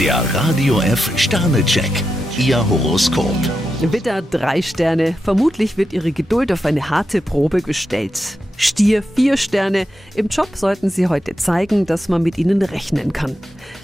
Der Radio F Sternecheck. Ihr Horoskop. Widder drei Sterne. Vermutlich wird Ihre Geduld auf eine harte Probe gestellt. Stier vier Sterne. Im Job sollten Sie heute zeigen, dass man mit Ihnen rechnen kann.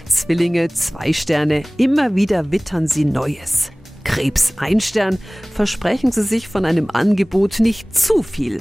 Zwillinge zwei Sterne. Immer wieder wittern Sie Neues. Krebs ein Stern. Versprechen Sie sich von einem Angebot nicht zu viel.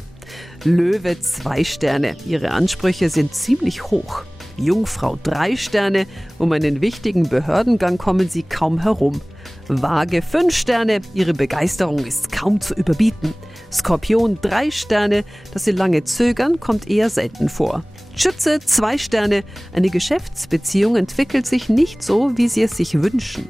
Löwe zwei Sterne. Ihre Ansprüche sind ziemlich hoch. Jungfrau drei Sterne. Um einen wichtigen Behördengang kommen Sie kaum herum. Waage fünf Sterne. Ihre Begeisterung ist kaum zu überbieten. Skorpion drei Sterne. Dass Sie lange zögern, kommt eher selten vor. Schütze zwei Sterne. Eine Geschäftsbeziehung entwickelt sich nicht so, wie Sie es sich wünschen.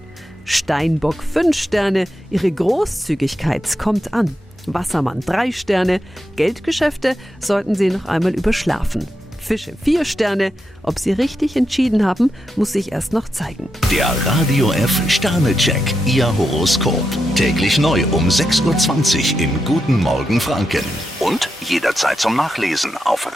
Steinbock fünf Sterne. Ihre Großzügigkeit kommt an. Wassermann drei Sterne. Geldgeschäfte sollten Sie noch einmal überschlafen. Fische vier Sterne. Ob Sie richtig entschieden haben, muss sich erst noch zeigen. Der Radio F Sternecheck. Ihr Horoskop. Täglich neu um 6.20 Uhr im Guten Morgen Franken. Und jederzeit zum Nachlesen auf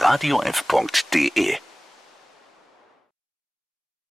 radiof.de.